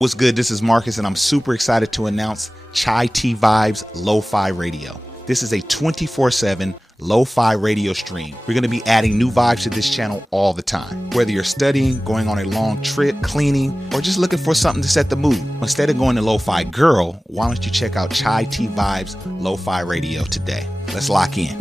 What's good? This is Marcus, and I'm super excited to announce Chai Tea Vibes Lo Fi Radio. This is a 24 7 lo fi radio stream. We're going to be adding new vibes to this channel all the time. Whether you're studying, going on a long trip, cleaning, or just looking for something to set the mood. Instead of going to Lo Fi Girl, why don't you check out Chai Tea Vibes Lo Fi Radio today? Let's lock in.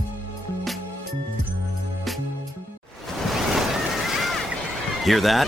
Hear that?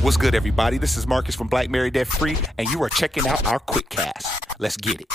What's good, everybody? This is Marcus from Black Married Debt Free, and you are checking out our quick cast. Let's get it.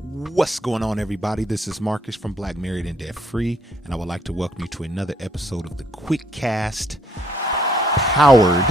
What's going on, everybody? This is Marcus from Black Married and Debt Free, and I would like to welcome you to another episode of the Quick Cast, powered,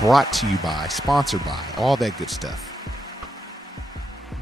brought to you by, sponsored by, all that good stuff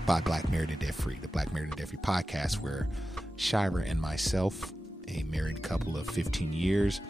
by Black Married and Debt Free, the Black Married and Debt Free podcast, where Shira and myself, a married couple of 15 years,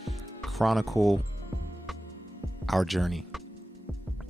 chronicle our journey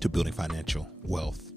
to building financial wealth.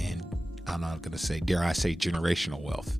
And I'm not going to say, dare I say, generational wealth.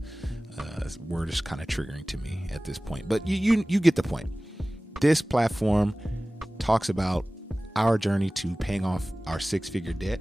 Uh, word is kind of triggering to me at this point, but you, you you get the point. This platform talks about our journey to paying off our six figure debt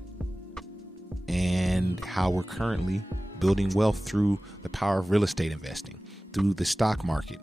and how we're currently building wealth through the power of real estate investing, through the stock market,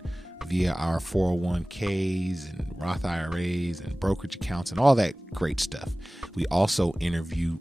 via our 401ks and Roth IRAs and brokerage accounts and all that great stuff. We also interview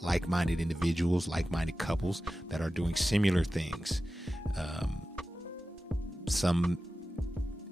like minded individuals, like minded couples that are doing similar things. Um, some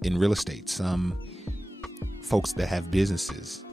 in real estate, some folks that have businesses,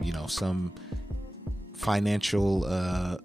you know, some financial uh,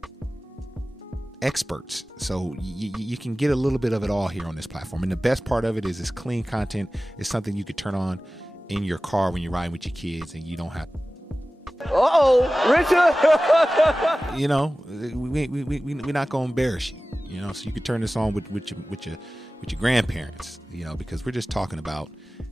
experts. So y- you can get a little bit of it all here on this platform. And the best part of it is it's clean content. It's something you could turn on in your car when you're riding with your kids and you don't have oh, Richard. you know, we, we, we, we, we're not going to embarrass you. You know, so you could turn this on with, with your with your with your grandparents. You know, because we're just talking about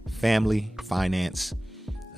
family, finance,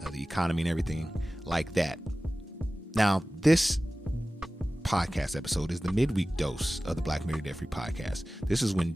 uh, the economy, and everything like that. Now, this podcast episode is the midweek dose of the Black Married Debt Free podcast. This is when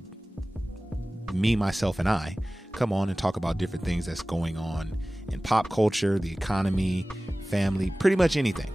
me, myself, and I come on and talk about different things that's going on in pop culture, the economy, family, pretty much anything,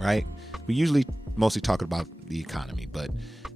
right? We usually mostly talk about the economy, but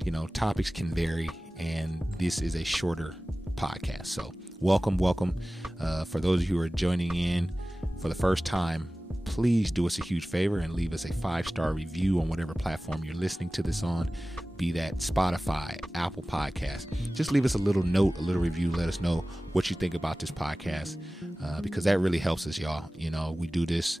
you know, topics can vary, and this is a shorter podcast. So, welcome, welcome. Uh, for those of you who are joining in for the first time, please do us a huge favor and leave us a five star review on whatever platform you're listening to this on, be that Spotify, Apple Podcast. Just leave us a little note, a little review. Let us know what you think about this podcast uh, because that really helps us, y'all. You know, we do this.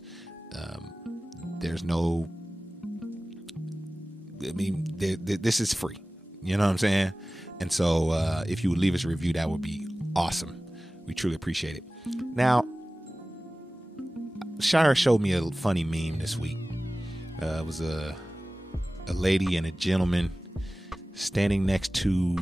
Um, there's no, I mean, this is free. You know what I'm saying? And so uh, if you would leave us a review, that would be awesome. We truly appreciate it. Now, Shira showed me a funny meme this week. Uh, it was a a lady and a gentleman standing next to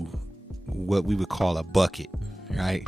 what we would call a bucket, right?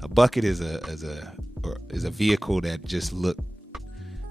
A bucket is a is a is a vehicle that just looked,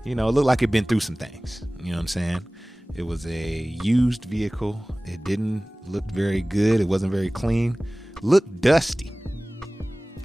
you know, it looked like it'd been through some things. You know what I'm saying? It was a used vehicle. It didn't look very good. It wasn't very clean. Looked dusty.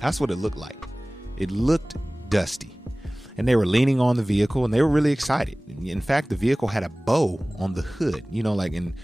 That's what it looked like. It looked dusty. And they were leaning on the vehicle and they were really excited. In fact, the vehicle had a bow on the hood, you know, like in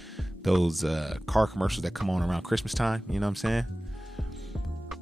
those uh, car commercials that come on around Christmas time. You know what I'm saying?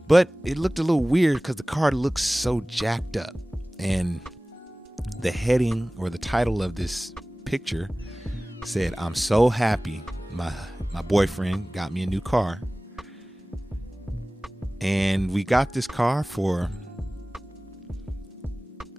But it looked a little weird because the car looks so jacked up. And the heading or the title of this picture said, I'm so happy my my boyfriend got me a new car. And we got this car for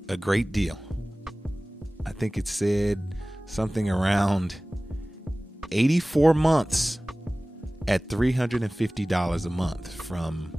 a great deal. I think it said something around 84 months at $350 a month from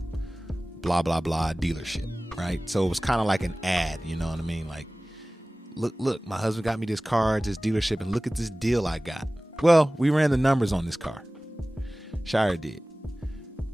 blah blah blah dealership, right? So it was kind of like an ad, you know what I mean? Like look look, my husband got me this car at this dealership and look at this deal I got. Well, we ran the numbers on this car. Shira did.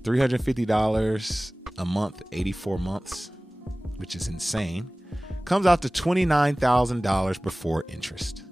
$350 a month, 84 months, which is insane. Comes out to $29,000 before interest.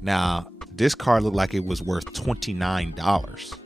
Now, this car looked like it was worth $29.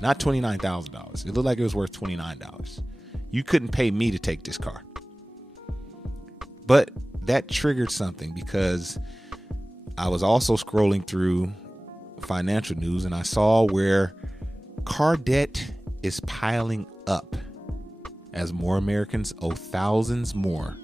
Not $29,000. It looked like it was worth $29. You couldn't pay me to take this car. But that triggered something because I was also scrolling through financial news and I saw where car debt is piling up as more Americans owe thousands more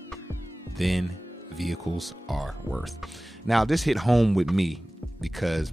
than vehicles are worth. Now, this hit home with me because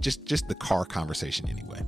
just just the car conversation anyway.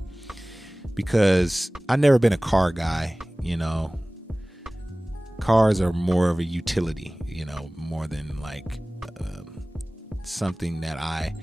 Because I've never been a car guy, you know. Cars are more of a utility, you know, more than like um, something that I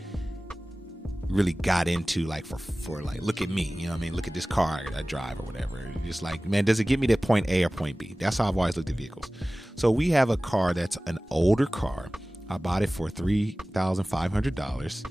really got into like for for like look at me you know what i mean? Look at this car i drive or whatever. Just like man does it get me to point a or point b? That's how i've always looked at vehicles. So we have a car that's an older car. I bought it for $3500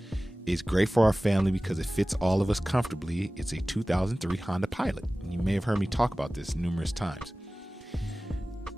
it's great for our family because it fits all of us comfortably. It's a 2003 honda pilot. You may have heard me talk about this numerous times.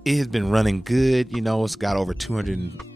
It has been running good you know it's got over 200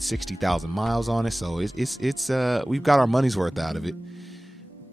sixty thousand miles on it, so it's it's it's uh we've got our money's worth out of it.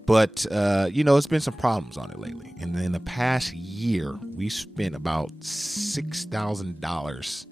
But uh, you know, it's been some problems on it lately, and in the past year, we spent about six thousand dollars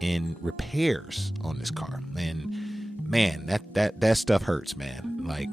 in repairs on this car, and man, that that that stuff hurts, man. Like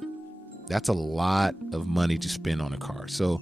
that's a lot of money to spend on a car. So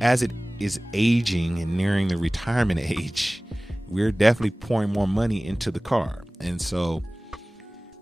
as it is aging and nearing the retirement age, we're definitely pouring more money into the car, and so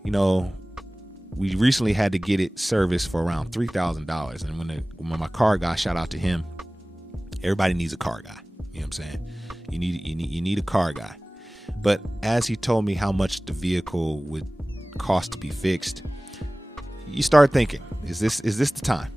you know, we recently had to get it serviced for around three thousand dollars. And when, the, when my car guy, shout out to him, everybody needs a car guy. You know what I'm saying? You need you need you need a car guy. But as he told me how much the vehicle would cost to be fixed, you start thinking, is this is this the time?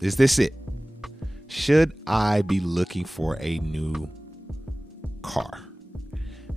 Is this it? Should I be looking for a new car?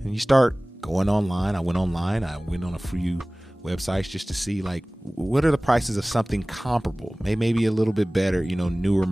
And you start going online. I went online. I went on a few websites just to see like what are the prices of something comparable, maybe a little bit better, you know, newer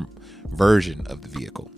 version of the vehicle.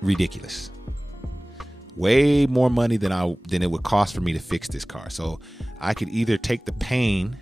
Ridiculous. Way more money than I than it would cost for me to fix this car. So I could either take the pain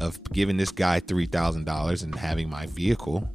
of giving this guy three thousand dollars and having my vehicle,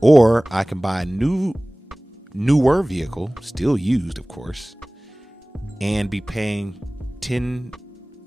or I can buy a new newer vehicle, still used, of course, and be paying ten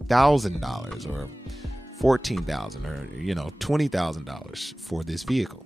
thousand dollars or fourteen thousand or you know twenty thousand dollars for this vehicle.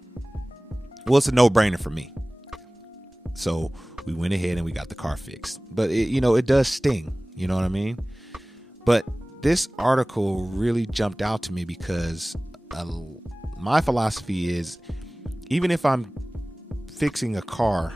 Well, it's a no-brainer for me. So we went ahead and we got the car fixed. But it, you know, it does sting. You know what I mean? But this article really jumped out to me because uh, my philosophy is even if I'm fixing a car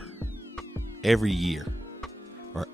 every year or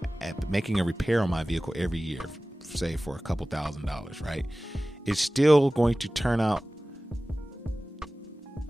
making a repair on my vehicle every year, say for a couple thousand dollars, right? It's still going to turn out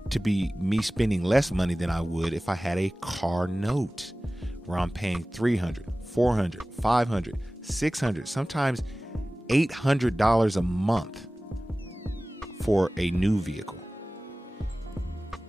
to be me spending less money than I would if I had a car note where I'm paying 300, 400, 500, 600, sometimes $800 a month for a new vehicle.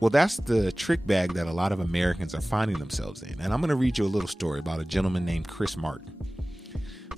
Well, that's the trick bag that a lot of Americans are finding themselves in. And I'm going to read you a little story about a gentleman named Chris Martin.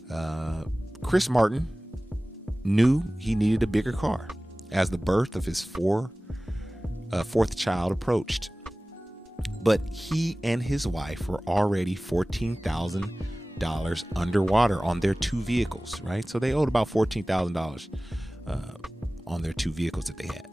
Uh, Chris Martin knew he needed a bigger car as the birth of his four, uh, fourth child approached. But he and his wife were already $14,000 underwater on their two vehicles, right? So they owed about $14,000 uh, on their two vehicles that they had.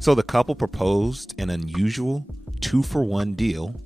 So the couple proposed an unusual two for one deal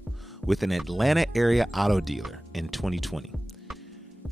with an Atlanta area auto dealer in 2020,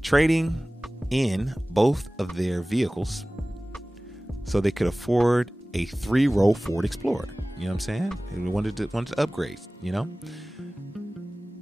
trading in both of their vehicles so they could afford a three row Ford Explorer. You know what I'm saying? They wanted to wanted to upgrade, you know?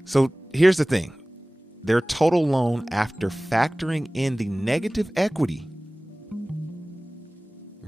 So here's the thing. Their total loan after factoring in the negative equity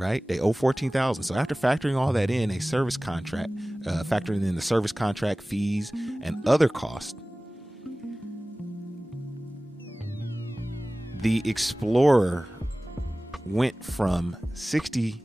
right? They owe fourteen thousand. So after factoring all that in, a service contract, uh, factoring in the service contract fees and other costs, the Explorer went from sixty,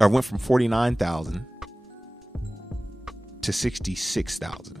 or went from forty nine thousand to sixty six thousand,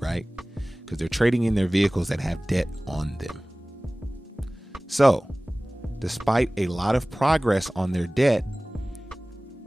right? Because they're trading in their vehicles that have debt on them. So Despite a lot of progress on their debt,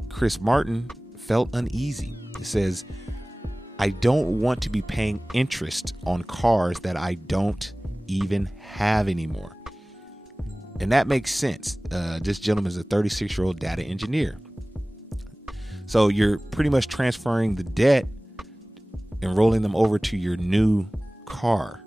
Chris Martin felt uneasy. He says, I don't want to be paying interest on cars that I don't even have anymore. And that makes sense. Uh, this gentleman is a 36 year old data engineer. So you're pretty much transferring the debt and rolling them over to your new car.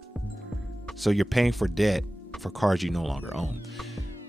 So you're paying for debt for cars you no longer own.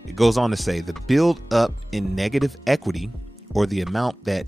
It goes on to say the build up in negative equity or the amount that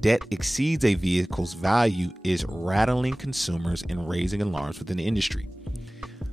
debt exceeds a vehicle's value is rattling consumers and raising alarms within the industry.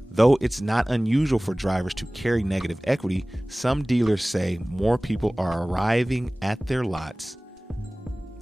Though it's not unusual for drivers to carry negative equity, some dealers say more people are arriving at their lots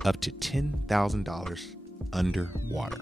up to $10,000 underwater.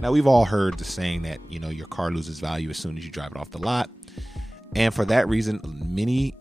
Now, we've all heard the saying that, you know, your car loses value as soon as you drive it off the lot. And for that reason, many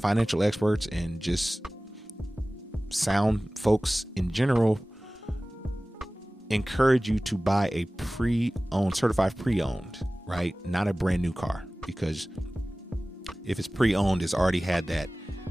financial experts and just sound folks in general encourage you to buy a pre-owned certified pre-owned right? Not a brand new car because if it's pre-owned it's already had that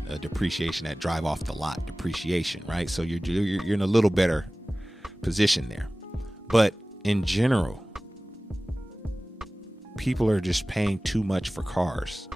uh, depreciation that drive off the lot depreciation right? So you're, you're you're in a little better position there. But in general people are just paying too much for cars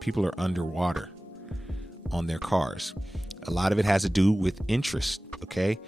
people are underwater on their cars. A lot of it has to do with interest, okay?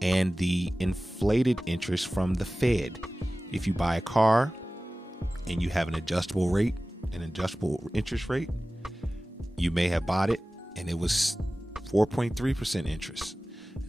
And the inflated interest from the Fed. If you buy a car and you have an adjustable rate, an adjustable interest rate, you may have bought it and it was 4.3% interest.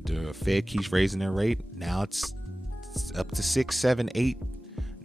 The Fed keeps raising their rate. Now it's, up to six, seven, eight,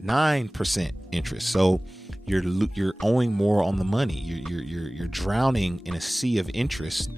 nine percent interest. So you're you're owing more on the money. You're, you're you're you're drowning in a sea of interest,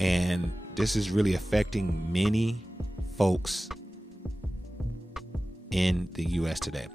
and this is really affecting many folks in the U.S. today.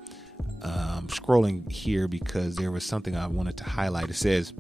Um, scrolling here because there was something I wanted to highlight. It says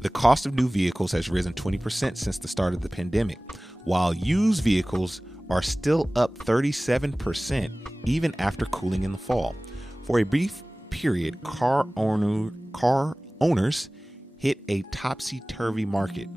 the cost of new vehicles has risen 20% since the start of the pandemic, while used vehicles are still up 37% even after cooling in the fall. For a brief period, car owner car owners hit a topsy-turvy market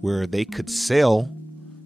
where they could sell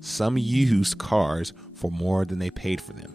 some used cars for more than they paid for them.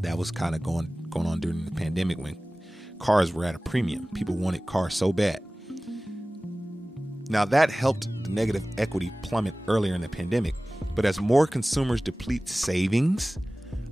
That was kind of going going on during the pandemic when cars were at a premium. People wanted cars so bad. Now that helped the negative equity plummet earlier in the pandemic, but as more consumers deplete savings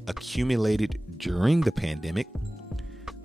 accumulated during the pandemic,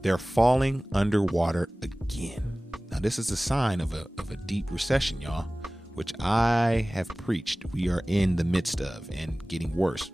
they're falling underwater again. Now, this is a sign of a, of a deep recession, y'all, which I have preached we are in the midst of and getting worse.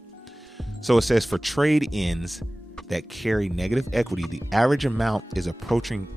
So it says for trade ins that carry negative equity, the average amount is approaching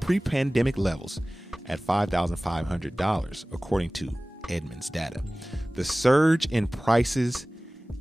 pre pandemic levels at $5,500, according to Edmunds data. The surge in prices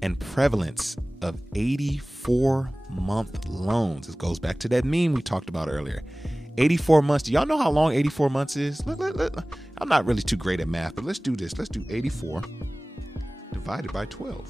and prevalence of 84 month loans. This goes back to that meme we talked about earlier. 84 months. Do y'all know how long 84 months is? I'm not really too great at math, but let's do this. Let's do 84 divided by 12.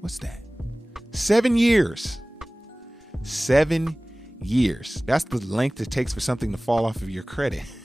What's that? Seven years. Seven years. That's the length it takes for something to fall off of your credit.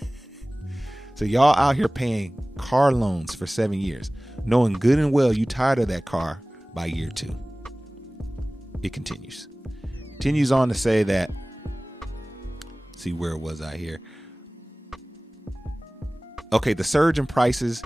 so y'all out here paying car loans for seven years, knowing good and well you tired of that car by year two. It continues. Continues on to say that. See where it was I here? Okay, the surge in prices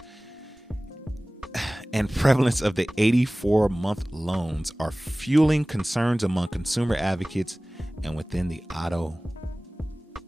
and prevalence of the 84 month loans are fueling concerns among consumer advocates and within the auto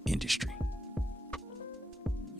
industry.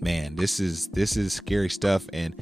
Man, this is this is scary stuff and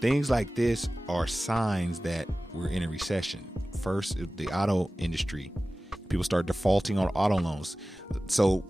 things like this are signs that we're in a recession. First, the auto industry, people start defaulting on auto loans. So,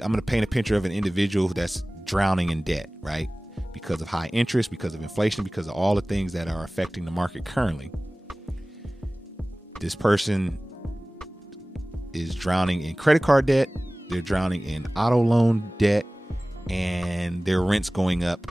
I'm going to paint a picture of an individual that's drowning in debt, right? Because of high interest, because of inflation, because of all the things that are affecting the market currently. This person is drowning in credit card debt, they're drowning in auto loan debt, and their rent's going up,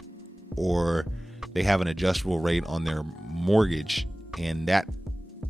or they have an adjustable rate on their mortgage, and that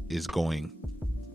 is going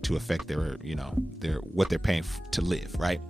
to affect their, you know, their what they're paying to live, right?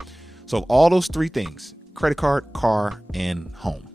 So all those three things, credit card, car, and home.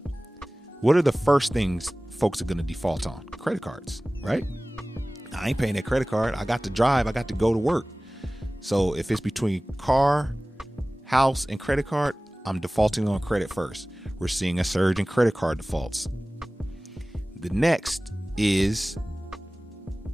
What are the first things folks are going to default on? Credit cards, right? I ain't paying that credit card. I got to drive, I got to go to work. So if it's between car, house, and credit card, I'm defaulting on credit first. We're seeing a surge in credit card defaults. The next is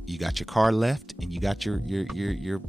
you got your car left and you got your your your your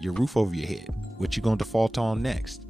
your roof over your head. What you gonna default on next?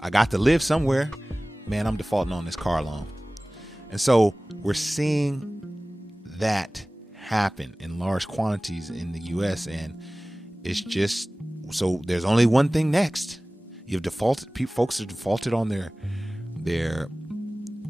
I got to live somewhere. Man, I'm defaulting on this car loan. And so we're seeing that happen in large quantities in the US and it's just so there's only one thing next. You've defaulted. Folks have defaulted on their their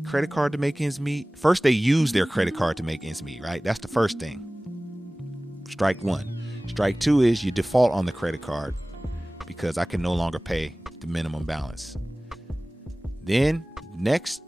credit card to make ends meet. First, they use their credit card to make ends meet. Right. That's the first thing. Strike one. Strike two is you default on the credit card because I can no longer pay the minimum balance. Then next,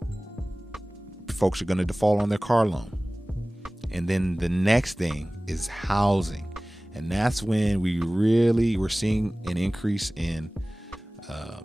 folks are going to default on their car loan. And then the next thing is housing and that's when we really we're seeing an increase in um,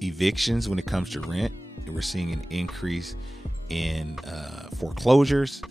evictions when it comes to rent we're seeing an increase in uh, foreclosures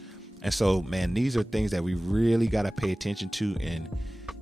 and so man these are things that we really got to pay attention to and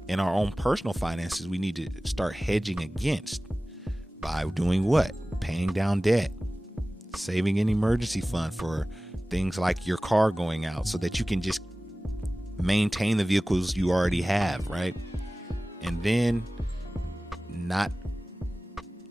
in our own personal finances we need to start hedging against by doing what paying down debt saving an emergency fund for things like your car going out so that you can just maintain the vehicles you already have, right? And then not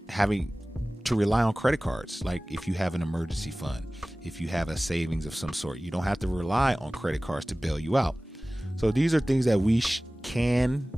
having to rely on credit cards. Like if you have an emergency fund, if you have a savings of some sort, you don't have to rely on credit cards to bail you out. So these are things that we sh- can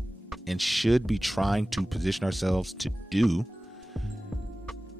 and should be trying to position ourselves to do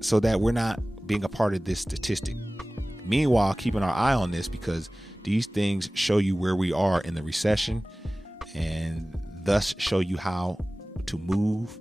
so that we're not being a part of this statistic. Meanwhile, keeping our eye on this because these things show you where we are in the recession and thus show you how to move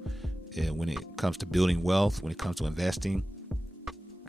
when it comes to building wealth, when it comes to investing,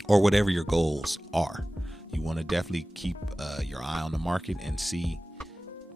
or whatever your goals are. You want to definitely keep uh, your eye on the market and see,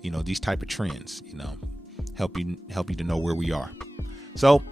you know, these type of trends. You know, help you help you to know where we are. So,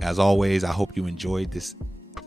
as always, I hope you enjoyed this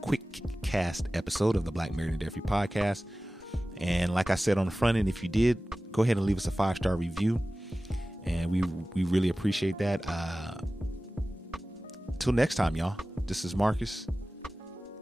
quick cast episode of the Black Married and Debt podcast. And like I said on the front end, if you did, go ahead and leave us a five star review, and we we really appreciate that. Uh, till next time, y'all. This is Marcus,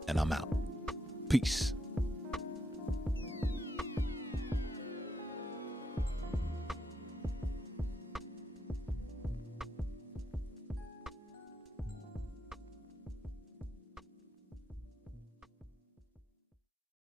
and I'm out. Peace.